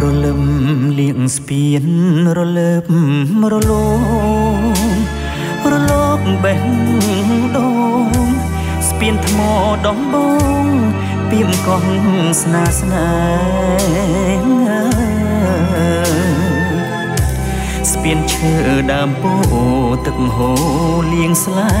រលឹមលៀងស្ពានរលើបរលោងរលោកបេះដូងស្ពានថ្មដំបងពីមកោះស្នាស្នេហ៍ស្ពានឈើដើមពោទឹកហូរលៀងស្លែ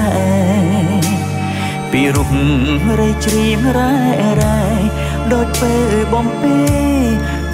ពីរុករៃជ្រៀងរ៉ែរ៉ែដូចពេលបំពេ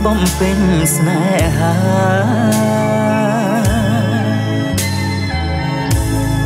បំពេញស្នេហា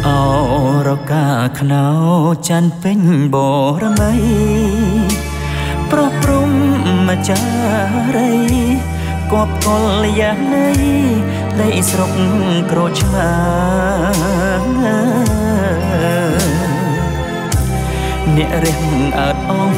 អរកាខ្នោចាន់ពេញបរមីប្រព្រំម្ចារីគប់កលយ៉ាងណីដីស្រុកក្រូចឆ្មាអ្នករះអើតអង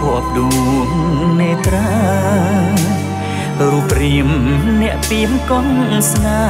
គប់ដួងនេត្រា រូបរាមអ្នកពីមកងស្នា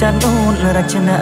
ចាន់អូនរចនា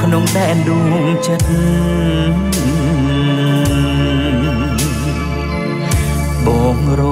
ក្នុងដែនដួងចិត្តបងរ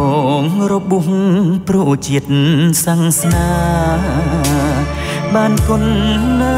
ងរបួសព្រោះជាតិសង្ស្នាបានគុណណា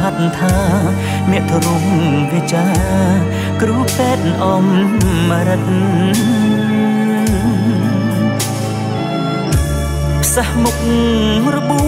ហັດថាមេធរុងវិចាគ្រូពេទ្យអំរិត ផ្សះមុខរបួ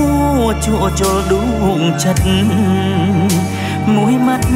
ជួជលដួងចិត្តមួយម៉ាត់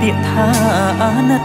ពាក្យថាអាណិត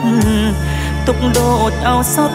ទុកដូចអោសត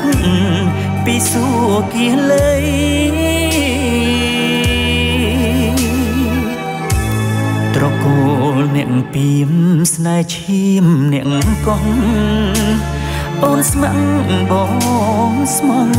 ពីសួគៀលេត្រកូលអ្នកពីមស្នេហ៍ឈាមអ្នកកងអូនស្ម័គ្របងស្មង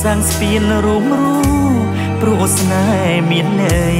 សាំងស្ពានរូមរូ ព្រោះស្នេហ៍មានន័យ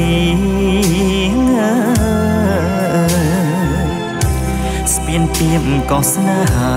ស្ពានពីមកោស្នេហា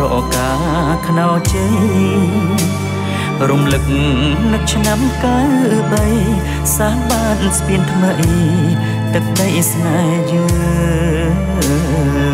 រកកាខ្នោជ័យរំលឹកនឹកឆ្នាំ93សាងបានស្ពានថ្មី ទឹកដីស្នេហ៍យើង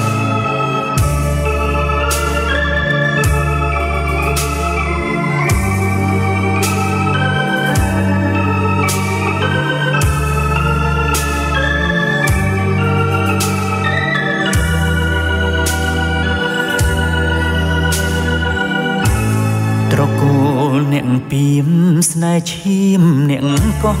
ពីមស្នេហ៍ឈាមអ្នកកោះ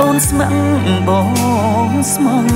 អូនស្ម័គ្របងស្មង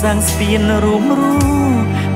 សាំងស្ពានរូមរូ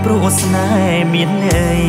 ព្រោះស្នេហ៍មានន័យ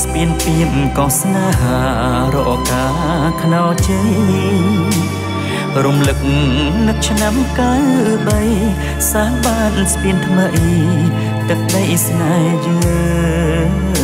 ស្ពានពីមកោស្នេហារកកាខ្នោជ័យរំលឹកនឹកឆ្នាំ93 សាងបានស្ពានថ្មីទឹកដីស្នេហ៍យើង